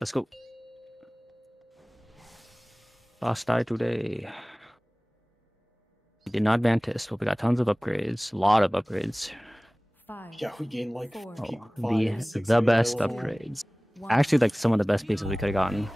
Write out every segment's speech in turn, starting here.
Let's go. Last die today. We did not Mantis, but we got tons of upgrades. A lot of upgrades. Five, Yeah, we gained like Four. Oh, peak the six the best upgrades. one. Actually, like some of the best pieces we could have gotten.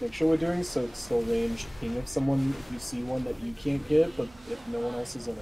Make sure we're doing so it's still range. Ping if someone if you see one that you can't get, but if no one else is in it.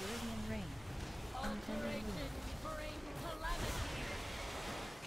Viridian Rain. Untended Loop.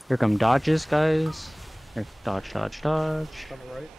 Here come dodges, guys. Here, dodge, dodge, dodge. On the right.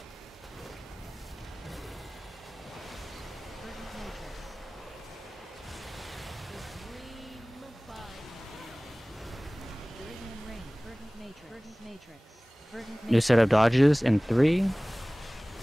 Matrix. Viridian Rain. Verdant Matrix. Verdant Matrix. Verdant New set of dodges in three.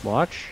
Watch.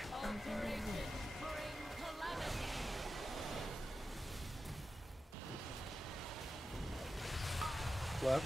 Left.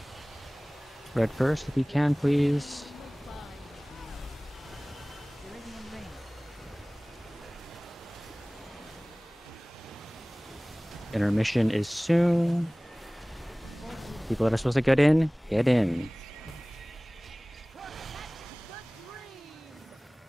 Red first, if you can, please. Intermission is soon. People that are supposed to get in, get in.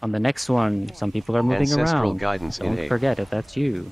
On the next one, some people are moving Ancestral around. guidance Don't A. forget if that's you.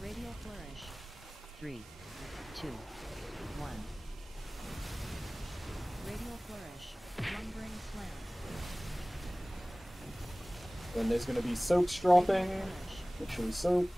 Radial Flourish. Three, two, one. Radial Flourish. Lumbering Slam. Then there's gonna be soaks dropping. Make sure we soak.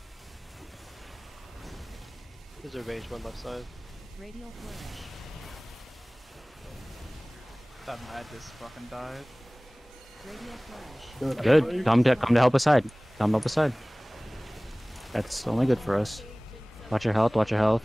There's a range one left side. Radial Flourish. That mad just fucking died. Good. Come to come to help us side. Come help us side. That's only good for us. Watch your health. Watch your health.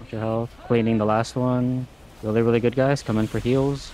Watch your health. Cleaning the last one. Really, really good guys. Come in for heals.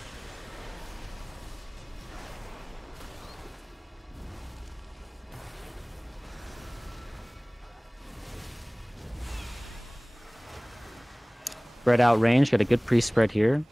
Spread out range. Got a good pre-spread here.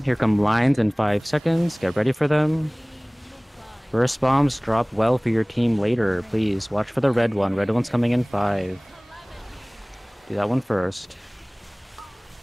Here come lines in five seconds. Get ready for them. Burst bombs drop well for your team later. Please watch for the red one. Red one's coming in five. Do that one first.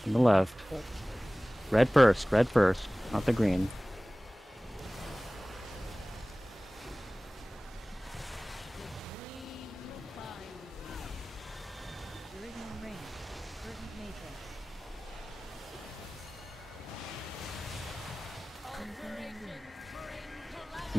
On the left. Red first. Red first. Not the green.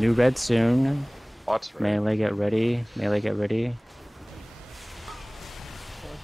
New red soon. Lots right. Melee get ready. Melee get ready.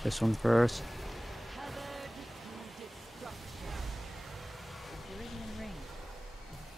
This one first.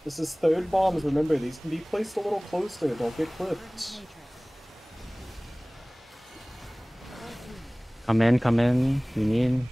This is third bombs. Remember, these can be placed a little closer. Don't get clipped. Come in, come in. You need.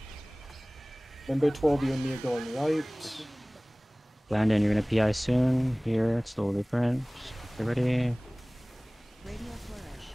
Remember, 12 you and me are going right. Landon, you're gonna PI soon. Here, it's a little different. Get ready. Radial Flourish.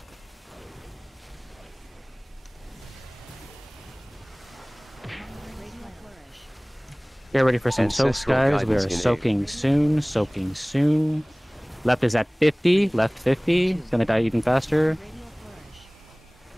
Get ready for some soaks, guys. We are guidance in soaking soon. Soaking soon. Left is at 50. Left 50. It's gonna die even faster.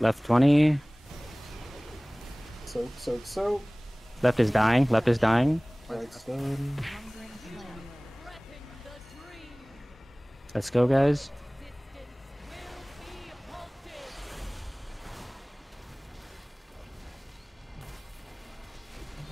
Left 20. Soak, soak, soak. Left is dying. Left is dying. Right's done. Let's go, guys.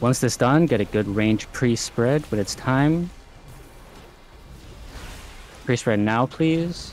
Once this done, get a good range pre-spread when it's time. Pre-spread now, please.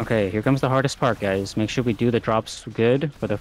Okay, here comes the hardest part, guys. Make sure we do the drops good for the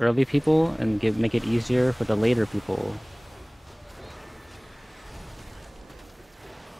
early people and give make it easier for the later people.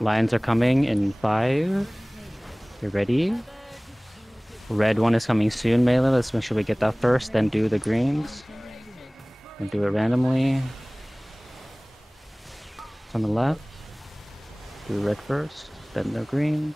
Lions are coming in five. You're ready? Red one is coming soon, Melee. Let's make sure we get that first, then do the greens. And do it randomly. On the left. Do red first. Then the green.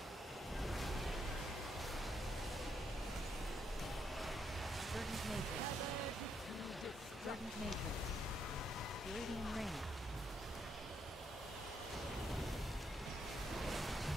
Ring.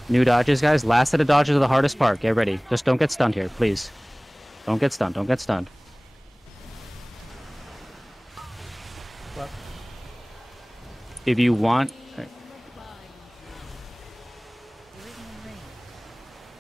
New dodges, guys. Last set of dodges are the hardest part. Get ready. Just don't get stunned here, please. Don't get stunned. Don't get stunned. What? If you want,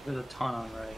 There's a ton on right.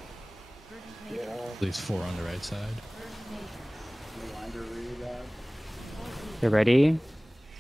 Yeah. At least four on the right side. Verdant Matrix. Reminder really bad. get ready.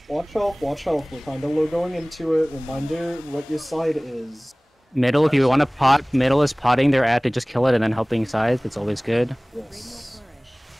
Watch out, watch out. We're kind of low going into it. Reminder what your side is. Middle, if you want to pot, middle is potting their ad to just kill it and then helping sides. It's always good. Yes.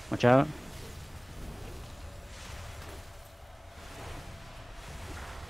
Watch out.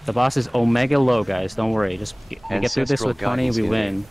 The boss is omega low, guys. Don't worry. Just we get through this with 20, we getting. win.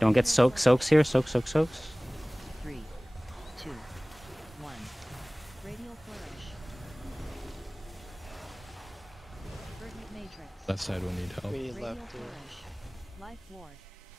Don't get soak soaks here. Soak, soak, soaks. Three, two, one. Radial Flourish. Verdant Left side will need help. We Radial left. Flourish. Life Ward.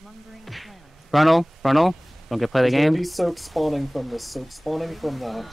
Lumbering Slam. Frontal, frontal. Don't get play the There's gonna game. be soak spawning from this. Soak spawning from that.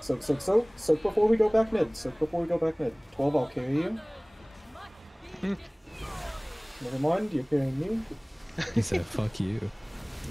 Soak, soak, soak. Soak before we go back mid. Soak before we go back mid. 12, I'll carry you. Hmm. Never mind, you're carrying me. He said, "Fuck you."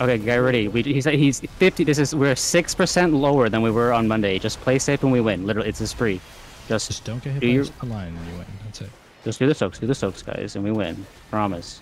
Okay, get ready. We, he's he's 50. This is we're six percent lower than we were on Monday. Just play safe and we win. Literally, it's just free. Just Just don't get hit Do by you- a line and you win. That's it. just do the soaks, do the soaks, guys, and we win. Promise.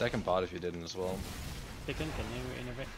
Second bot if you didn't as well. Chicken, can you innovate?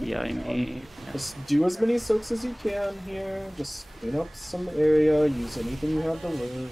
Yeah, I mean, Just do as many soaks as you can here. Just clean up some area. Use anything you have to live.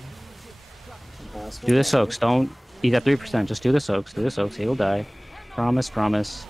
do the soaks. Don't. eat at three percent. Just do the soaks. Do the soaks. He will die. Promise. Promise.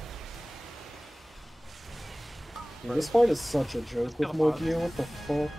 Dude, this fight is such a joke with Mogia. What the fuck?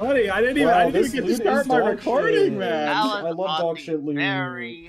Buddy, I didn't even Wow, I didn't even get to start my recording, shit. man. I love dog shit loot. Very.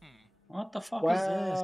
Hmm. What the fuck Wow. is this?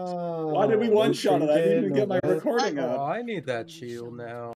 Why did we one shot it? I didn't even get my bet. recording Oh, up. I need that shield now.